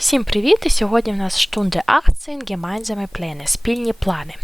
Всім привіт! І сьогодні в нас Stunde 18 Gemeinsame Pläne, спільні плани.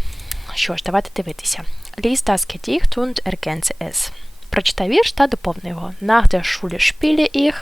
Що ж, давайте дивитися. Lies das Gedicht und ergänze es. Прочитай вірш та доповни його. Nach der Schule spiele ich,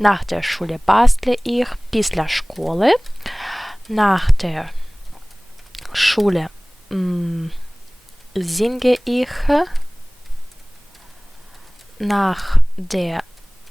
nach der Schule bastle ich, після школи, nach der Schule singe ich, nach der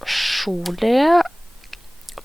Schule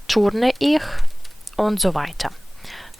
turne ich und so weiter.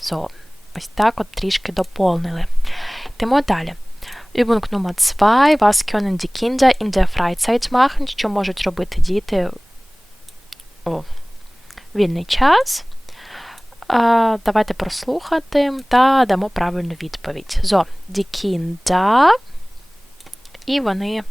So, ось так от трішки доповнили. Йдемо далі. Übung Nummer 2. Was können die Kinder in der Freizeit machen? Що можуть робити діти у вільний час? А, давайте прослухати та дамо правильну відповідь. So, die Kinder. І вони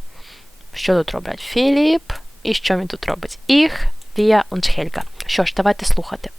що тут роблять? Філіп. І що він тут робить? Ich, wir und Helga. Що ж, давайте слухати.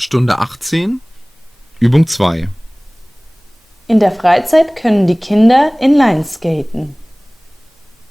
Stunde 18, Übung 2. In der Freizeit können die Kinder inline skaten.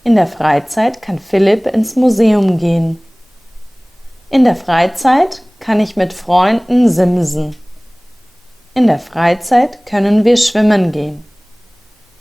In der Freizeit kann Philipp ins Museum gehen. In der Freizeit kann ich mit Freunden simsen. In der Freizeit können wir schwimmen gehen.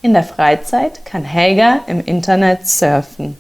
In der Freizeit kann Helga im Internet surfen.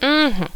Mhm.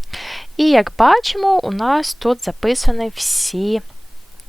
І як бачимо, у нас тут записані всі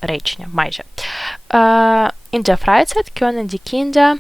речення майже. Е, in der Freizeit können die Kinder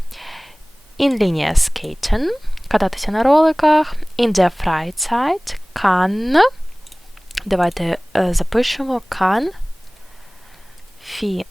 in Linie skaten, кататися на роликах. In der Freizeit kann, давайте е, запишемо, kann Philipp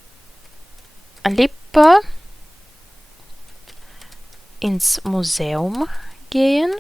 ins Museum gehen.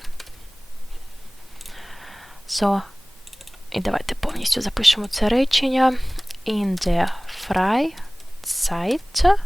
So, і давайте повністю запишемо це речення. In der Freizeit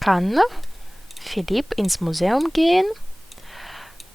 kann Philipp ins Museum gehen.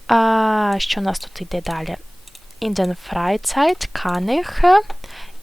А, що у нас тут йде далі? In der Freizeit kann ich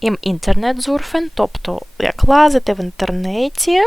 im Internet surfen, тобто як лазити в інтернеті.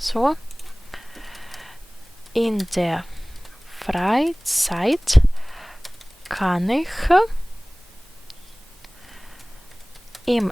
So. In der Freizeit kann ich im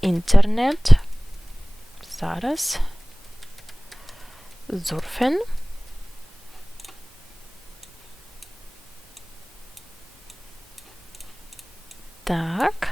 Internet зараз surfen. Так.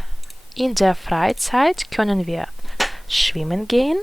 In der Freizeit können wir schwimmen gehen.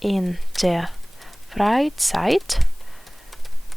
In der Freizeit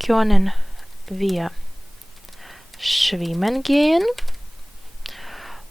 können wir schwimmen gehen.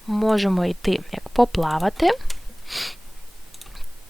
Можемо йти як поплавати.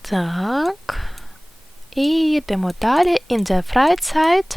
Так. І йдемо далі. In der Freizeit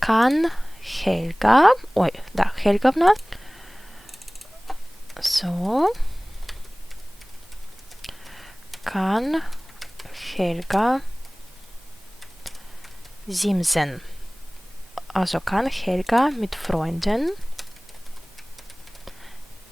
kann Helga. Ой, да, Helga. So. Kann Helga simsen. Also kann Helga mit Freunden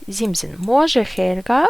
simsen. Може Хельга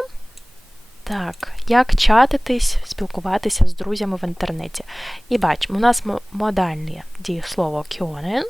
так, як чатитись, спілкуватися з друзями в інтернеті. І бачимо, у нас модальне дієслово können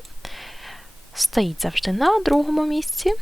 стоїть завжди на другому місці.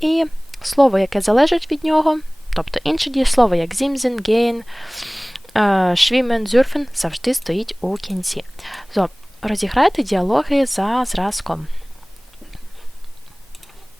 І слово, яке залежить від нього, тобто інше дієслово, як simsen, gehen, schwimmen, surfen, завжди стоїть у кінці. Розіграйте діалоги за зразком.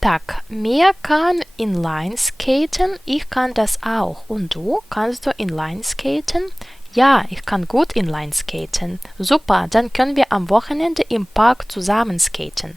Так, mir kann inline skaten, ich kann das auch. Und du, kannst du inline skaten? Ja, ich kann gut inline skaten. Super, dann können wir am Wochenende im Park zusammen skaten.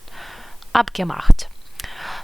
Abgemacht.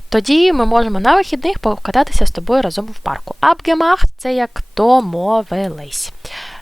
Тоді ми можемо на вихідних покататися з тобою разом в парку. Abgemacht – це як домовились.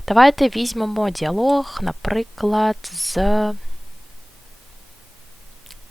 Давайте візьмемо діалог, наприклад, з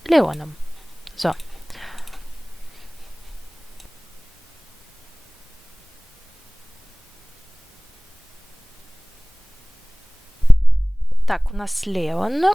Леоном. So. Так, у нас Леон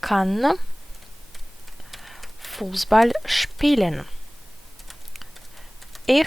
kann Fußball spielen. Ich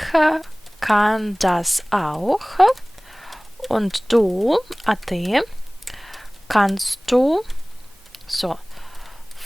kann das auch. Und du, а ти, kannst du, so,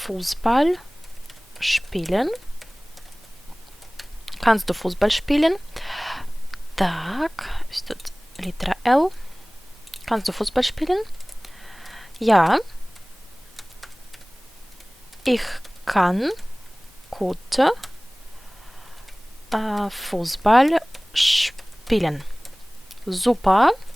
Fußball spielen? Kannst du Fußball spielen? Так, ось тут літера L. Kannst du Fußball spielen? Ja. Ich kann gut äh, Fußball spielen. Super.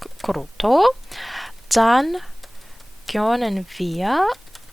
K- Kruto. Dann können wir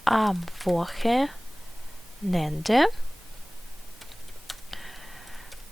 am Wochenende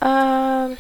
äh,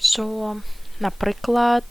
so, наприклад,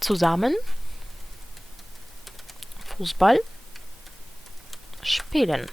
zusammen Fußball spielen.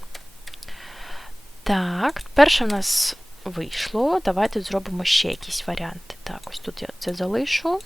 Так, перше в нас вийшло. Давайте зробимо ще якісь варіанти. Так, ось тут я це залишу.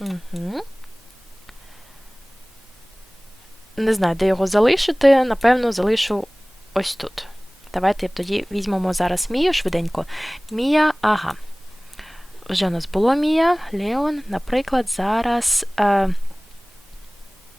Угу. Не знаю, де його залишити. Напевно, залишу ось тут. Давайте тоді візьмемо зараз Мію швиденько. Мія, ага. Вже у нас було Мія, Леон, наприклад, зараз. Е,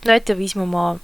давайте візьмемо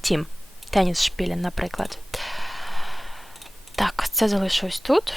Тім. Теніс шпілін, наприклад. Так, це залишу ось тут.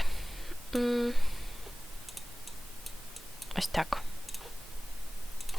Ось так.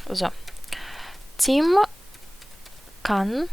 So. Tim kann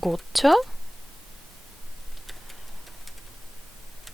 gut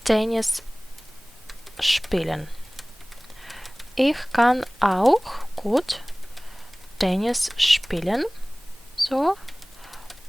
Tennis spielen. Ich kann auch gut Tennis spielen. So.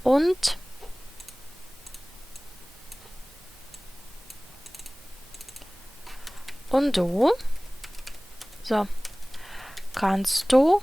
Und und du? So. Kannst du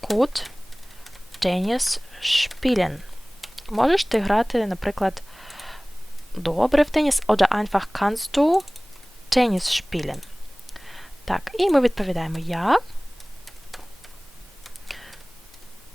gut Tennis spielen? Можеш ти грати, наприклад, добре в теніс, oder einfach kannst du Tennis spielen? Так, і ми відповідаємо я.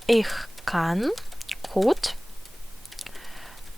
Ich kann gut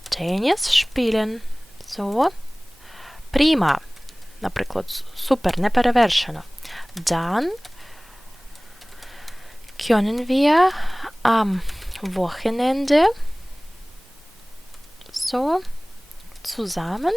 Tennis spielen. So. Prima. Наприклад, супер, неперевершено. Dann können wir am Wochenende so zusammen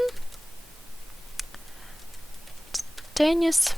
Tennis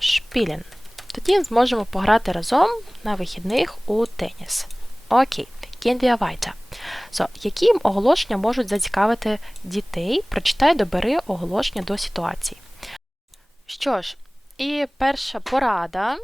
spielen. Тоді зможемо пограти разом на вихідних у теніс. Окей, gehen wir weiter. So, які оголошення можуть зацікавити дітей? Прочитай, добери оголошення до ситуації. Що ж, і перша порада.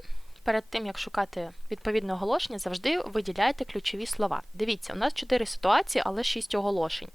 Перед тим, як шукати відповідне оголошення, завжди виділяйте ключові слова. Дивіться, у нас 4 ситуації, але 6 оголошень.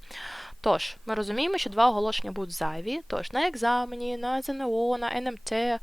Тож, ми розуміємо, що два оголошення будуть зайві. Тож, на екзамені, на ЗНО, на НМТ.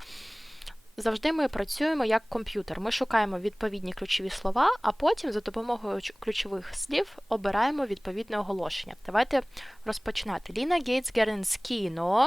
Завжди ми працюємо як комп'ютер. Ми шукаємо відповідні ключові слова, а потім за допомогою ключових слів обираємо відповідне оголошення. Давайте розпочинати. Ліна Гейтс Kino.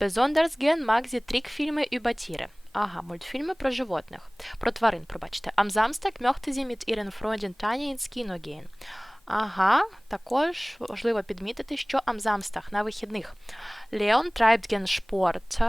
Besonders gern mag sie Trickfilme über Tiere. Ага, мультфільми про животних. Про тварин, пробачте. Am Samstag möchte sie mit ihren Freundin Tanja ins Kino gehen. Ага, також важливо підмітити, що am Samstag на вихідних. Leon treibt gern Sport.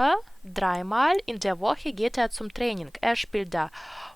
Dreimal in der Woche geht er zum Training. Er spielt da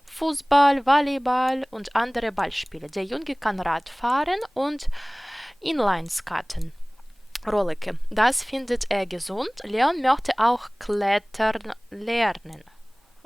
Fußball, Volleyball und andere Ballspiele. Der Junge kann Radfahren und Inlineskaten. Ролики. Das findet er gesund. Leon möchte auch Klettern lernen.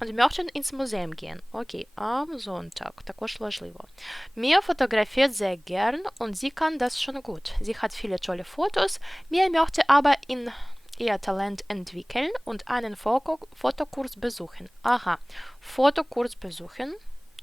und ins Museum gehen. Окей, am Sonntag, також важливо. Mia fotografiert sehr gern und sie kann das schon gut. Sie hat viele tolle Fotos. Mia möchte aber in ihr Talent entwickeln und einen Foto Fotokurs besuchen. Ага, Fotokurs besuchen.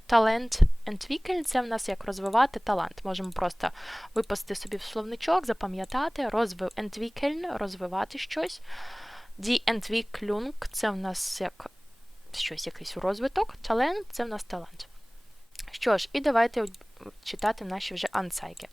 Талент entwickeln – це в нас як розвивати талант. Можемо просто випасти собі в словничок, запам'ятати, розвив entwickeln – розвивати щось. Die Entwicklung – це в нас як щось, якийсь розвиток. Талент – це в нас талант. Що ж, і давайте читати наші вже ансайки.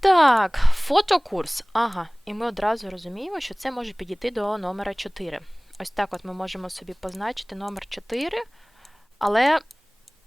Так, фотокурс. Ага, і ми одразу розуміємо, що це може підійти до номера 4. Ось так от ми можемо собі позначити номер 4, але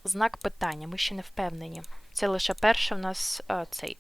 знак питання, ми ще не впевнені. Це лише перше в нас е, цей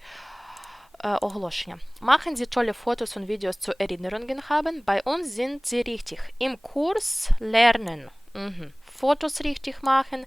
оголошення. Machen Sie tolle Fotos und Videos zu Erinnerungen haben. Bei uns sind sie richtig. Im Kurs lernen. Mhm. Fotos richtig machen,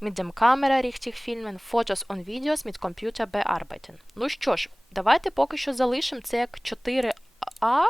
mit dem Kamera richtig filmen, Fotos und Videos mit Computer bearbeiten. Ну що ж, давайте поки що залишимо це як 4А.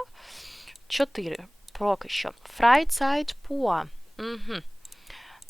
4 поки що. Freizeit pur. Mhm.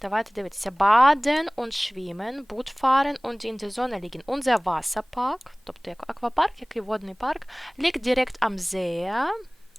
Давайте дивитися. Baden und schwimmen, Boot fahren und in der Sonne liegen. Unser Wasserpark, тобто як аквапарк, який водний парк, liegt direkt am See,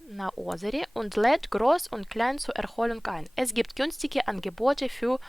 на озері, und lädt groß und klein zur Erholung ein. Es gibt günstige Angebote für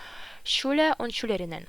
Schüler und Schülerinnen.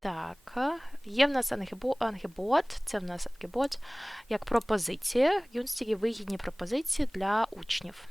Так, є в нас ангебот, це в нас ангебот як пропозиція, günstige вигідні пропозиції для учнів.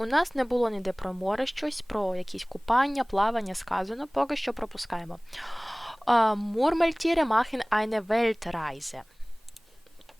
У нас не було ніде про море щось, про якісь купання, плавання сказано, поки що пропускаємо. Murmeltiere machen eine Weltreise.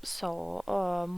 So,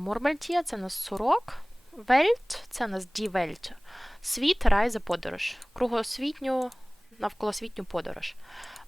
Murmeltier – це у нас сурок. Welt – це нас die Welt. Світ, райзе, подорож. Кругосвітню, навколосвітню подорож.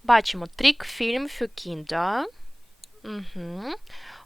Бачимо Trickfilm für Kinder.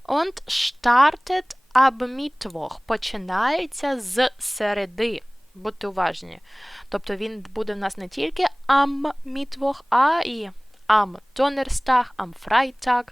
Und startet ab Mittwoch. Починається з середи. Будьте уважні. Тобто він буде в нас не тільки am Mittwoch, а і am Donnerstag, am Freitag,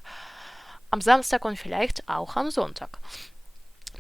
am Samstag und vielleicht auch am Sonntag.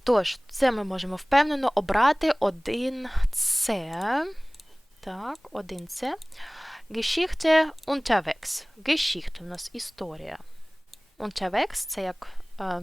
Тож, це ми можемо впевнено обрати один це. Так, один це. Geschichte unterwegs. Geschichte у нас історія. Unterwegs це як. Е,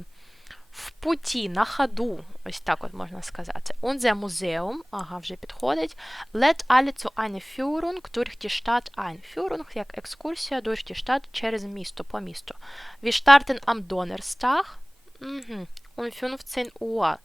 в путі, на ходу, ось так от можна сказати. Unser Museum, ага, вже підходить. Let alle zu einer Führung durch die Stadt ein. Führung як екскурсія durch die Stadt через місто, по місту. Wir starten am Donnerstag. Mhm. Um 15 Uhr.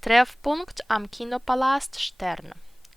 Treffpunkt am Kinopalast Stern.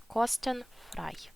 Kostenfrei.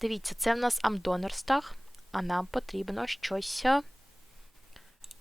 Дивіться, це в нас am Donnerstag, а нам потрібно щось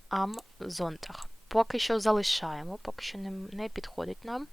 am Sonntag. Поки що залишаємо, поки що не, не підходить нам.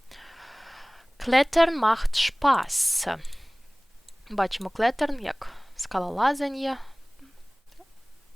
Klettern macht Spaß. Бачимо Klettern як скалолазання.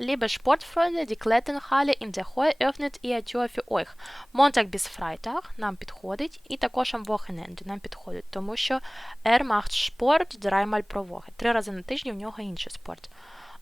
Liebe Sportfreunde, die Kletternhalle in der Heu öffnet ihr Tür für euch. Montag bis Freitag нам підходить, і також am Wochenende нам підходить, тому що er macht Sport dreimal pro Woche. Три рази на тиждень в нього інший спорт.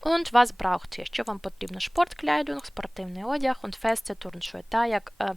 Und was braucht ihr? Що вам потрібно? Спорткleidung, спортивний одяг und feste Turnschuhe. Та як е,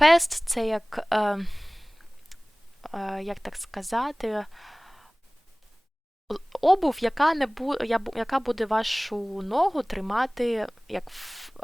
fest – це як, е, е, як так сказати, обув, яка не бу, яка буде вашу ногу тримати як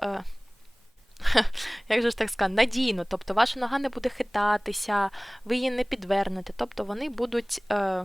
як же ж так сказати, надійно. Тобто ваша нога не буде хитатися, ви її не підвернете. Тобто вони будуть е,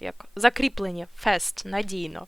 як закріплені фест надійно.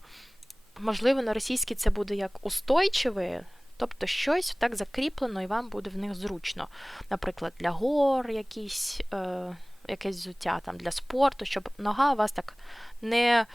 Можливо, на російській це буде як устойчиве, тобто щось так закріплено, і вам буде в них зручно. Наприклад, для гор якісь, е, якесь взуття там, для спорту, щоб нога у вас так не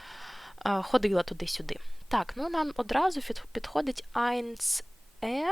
е, ходила туди-сюди. Так, ну нам одразу підходить 1E.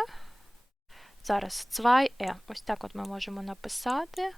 Зараз 2E. Ось так от ми можемо написати.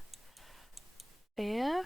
E.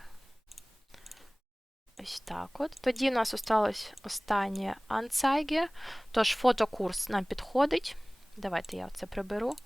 Ось так от. Тоді у нас осталось останнє Anzeige. Тож фотокурс нам підходить. Давайте я це приберу.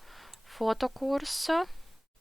Фотокурс.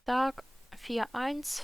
Так, 4.1.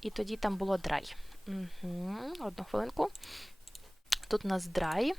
І тоді там було драй. Угу. Одну хвилинку. Тут у нас драй.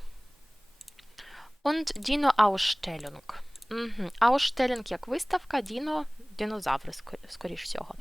Und Dino Ausstellung. Угу. Як виставка, Dino динозаври, скоріш всього.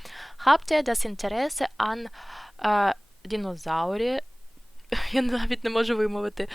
Habt ihr das Interesse an äh, динозаврі. Я навіть не можу вимовити.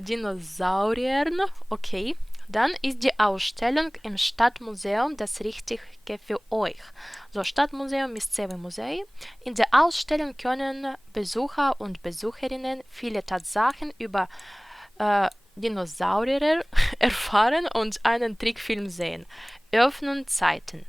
Dinosauriern. Okay. Dann ist die Ausstellung im Stadtmuseum das Richtige für euch. So, Stadtmuseum, місцевий музей. In der Ausstellung können Besucher und Besucherinnen viele Tatsachen über äh, Dinosaurier erfahren und einen Trickfilm sehen. Öffnungszeiten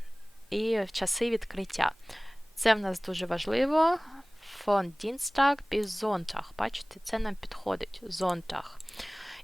і часи відкриття. Це в нас дуже важливо Von Dienstag bis Sonntag. Бачите, це нам підходить Sonntag.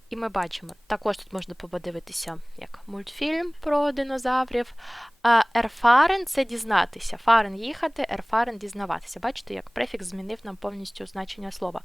І ми бачимо, також тут можна подивитися як мультфільм про динозаврів. Ерфарен це дізнатися. Фарен їхати, ерфарен дізнаватися. Бачите, як префікс змінив нам повністю значення слова.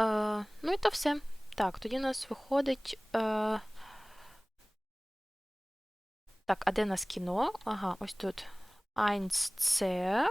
Е, ну і то все. Так, тоді у нас виходить. Е, так, а де у нас кіно? Ага, ось тут 1C.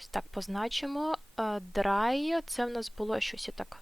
Ось так позначимо. Dry, це в нас було щось так.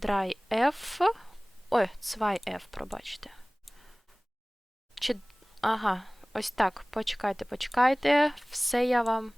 Dry F. Ой, 2F, пробачте. Чи. Ага, ось так. Почекайте, почекайте. Все я вам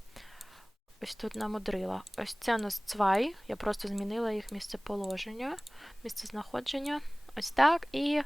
ось тут намудрила. Ось це у нас 2. Я просто змінила їх місцеположення, місцезнаходження. Ось так. І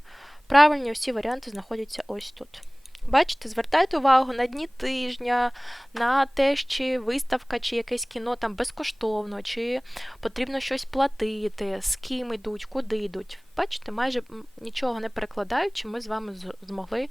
правильні усі варіанти знаходяться ось тут. Бачите, звертайте увагу на дні тижня, на те, чи виставка, чи якесь кіно там безкоштовно, чи потрібно щось платити, з ким йдуть, куди йдуть. Бачите, майже нічого не перекладаючи, ми з вами змогли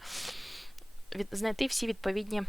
знайти всі відповідні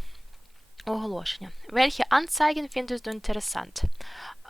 оголошення. Welche Anzeigen findest du interessant?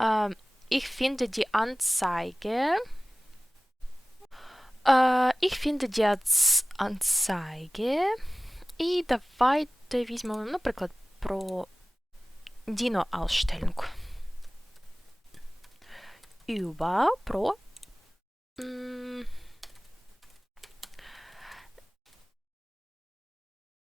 Uh, ich finde die Anzeige. Uh, ich finde die Anzeige. І давайте візьмемо, наприклад, про Dino Ausstellung. Über про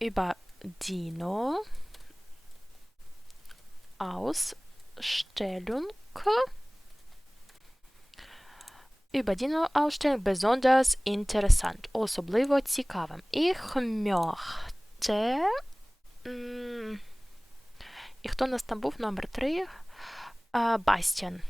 über Dino Ausstellung Ausstellung besonders interessant, особливо цікавим. Ich möchte... І хто у нас там був? Номер 3. Бастіан.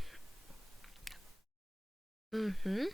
Mhm.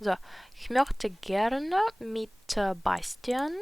So, ich möchte gerne mit Bastian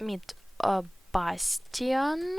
mit Bastian,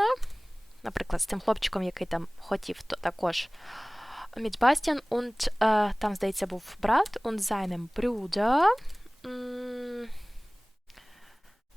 наприклад, з тим хлопчиком, який там хотів, то також mit Bastian und äh, там, здається, був брат und seinem Bruder. Mm,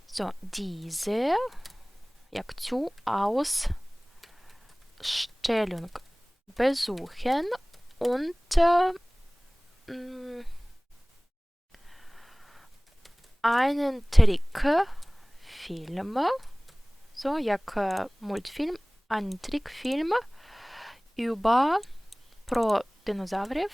so, diese, як цю Ausstellung besuchen und äh, einen Trickfilm, so, як мультфільм, einen Trickfilm über про динозаврів.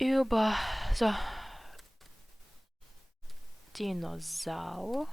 Über so Dinosaurier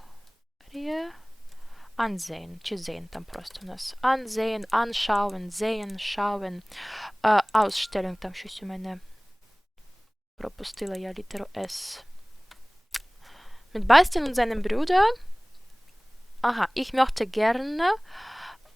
ansehen. Чи sehen там просто у нас. Ansehen, anschauen, sehen, schauen. Uh, Ausstellung там щось у мене. Пропустила я літеру S. Mit Bastian und seinem Bruder. Ага, ich möchte gerne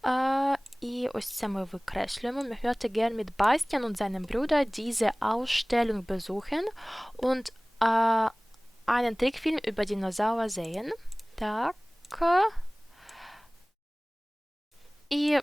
uh, І ось це ми викреслюємо. Ich möchte gern mit Bastian und seinem Bruder diese Ausstellung besuchen und äh, einen Trickfilm über Dinosaurier sehen. Так. І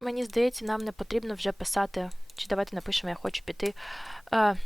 мені здається, нам не потрібно вже писати, чи давайте напишемо, я хочу піти. Uh,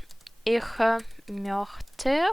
ich möchte.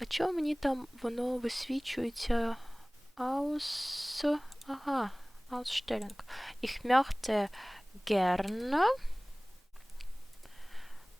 А чого мені там воно висвічується? Aus. Ага. Ausstellung. Ich möchte gerne.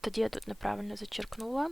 Тоді я тут неправильно зачеркнула.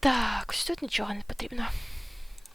Так, ось тут нічого не потрібно.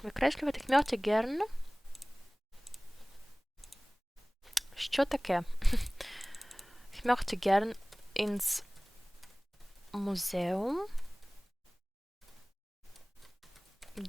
Викреслювати. Ich gerne. Що таке? Ich möchte gern ins Museum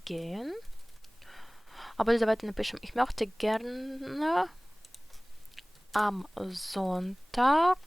gehen. Aber давайте напишем. Ich möchte gerne am Sonntag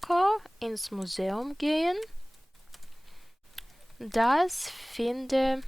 ins Museum gehen. Das finde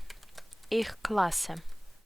ich klasse.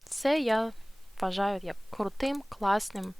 Це я вважаю як крутим, класним,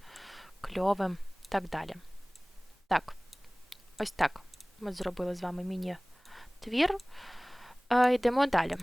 кльовим і так далі. Так, ось так. Ми зробили з вами міні-твір. Е, йдемо далі.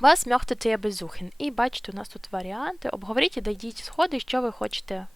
Вас möchtet ihr besuchen. І бачите, у нас тут варіанти. Обговоріть і дійдіть сходи, що ви хочете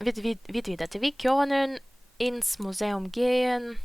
відвід, відвідати. Wir können ins Museum gehen,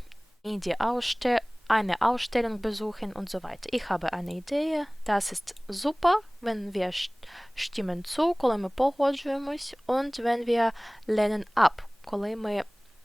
in die Ausste eine Ausstellung besuchen und so weiter. Ich habe eine Idee. Das ist super, wenn wir stimmen zu, коли ми погоджуємось, und wenn wir lehnen ab, коли ми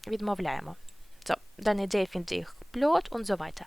відмовляємо. So, dann Idee finde ich blöd und so weiter.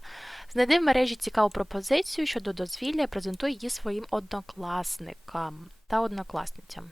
Знайди в мережі цікаву пропозицію щодо дозвілля і презентуй її своїм однокласникам та однокласницям.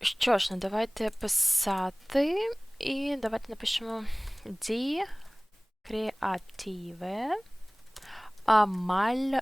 Що ж, ну давайте писати. І давайте напишемо Die Kreative Malzeit.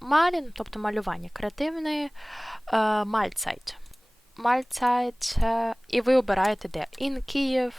Малін, тобто малювання, креативне Мальцайт. Мальцайт. І ви обираєте де? In Київ,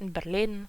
in Berlin,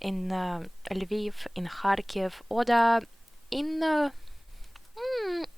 in äh, Lviv, in Kharkiv oder in, м,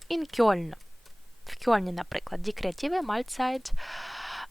in Köln. В Кьольні, наприклад. Die Kreative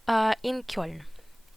äh, in Köln.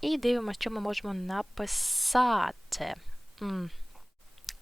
І дивимося, що ми можемо написати. М.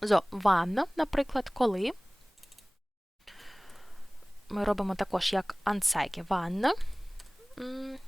So, wann, наприклад, коли. Ми робимо також як Anzeige. Wann. М,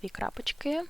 Дві крапочки.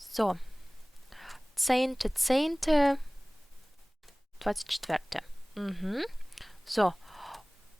So. Zehnte, zehnte. 24. Угу. So.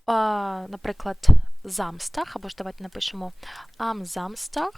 А, наприклад, Samstag, або ж давайте напишемо am Samstag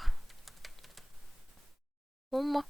um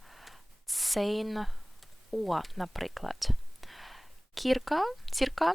10 Uhr, наприклад. Кірка, цірка,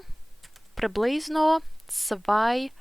приблизно 2-3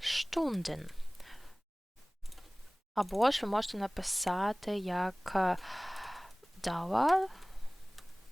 Stunden. Або ж ви можете написати як е, Dauer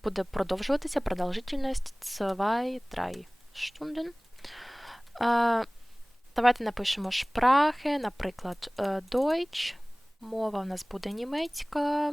буде продовжуватися продовжительність 2-3 Stunden. Е, Давайте напишемо Sprache, наприклад, е, Deutsch. Мова в нас буде німецька.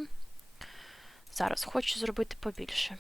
Зараз хочу зробити побільше.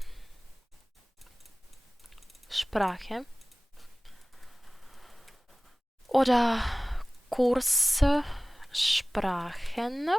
Sprache. Oder Kurs Sprachen.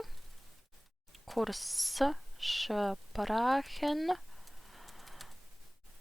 Курс Sprachen.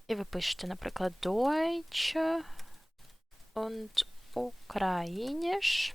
І ви пишете, наприклад, Deutsch und Ukrainisch.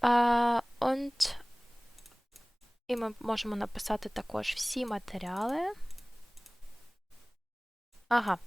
Uh, und і ми можемо написати також всі матеріали. Ага.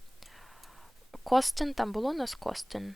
Костен, там було у нас Костен.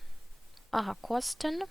Ага, Костен.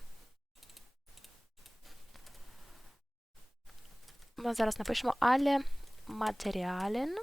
Ми зараз напишемо alle Materialien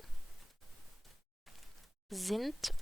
sind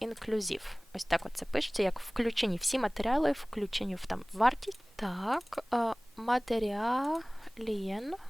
inklusiv. Ось так це пишеться, як включені всі матеріали, включені в там вартість. Так, е,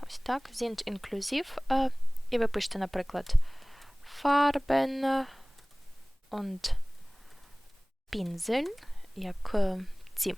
ось так, sind inklusiv. Е, і ви пишете, наприклад, Farben und Pinsel, як е, ці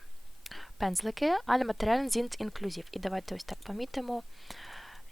пензлики, але матеріалien sind inklusiv. І давайте ось так помітимо,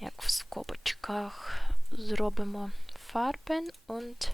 як в скобочках зробимо Farben und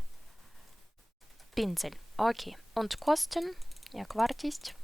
Pinsel. Окей. Und Kosten, як вартість.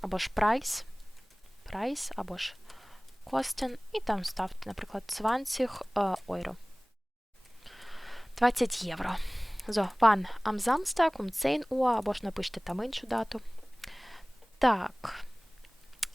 Або ж прайс. Прайс, або ж Kosten. І там ставте, наприклад, 20 е, євро. 20 євро. So, wann am Samstag um 10 Uhr, або ж напишіть там іншу дату. Так.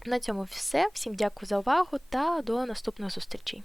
На цьому все. Всім дякую за увагу та до наступних зустрічей.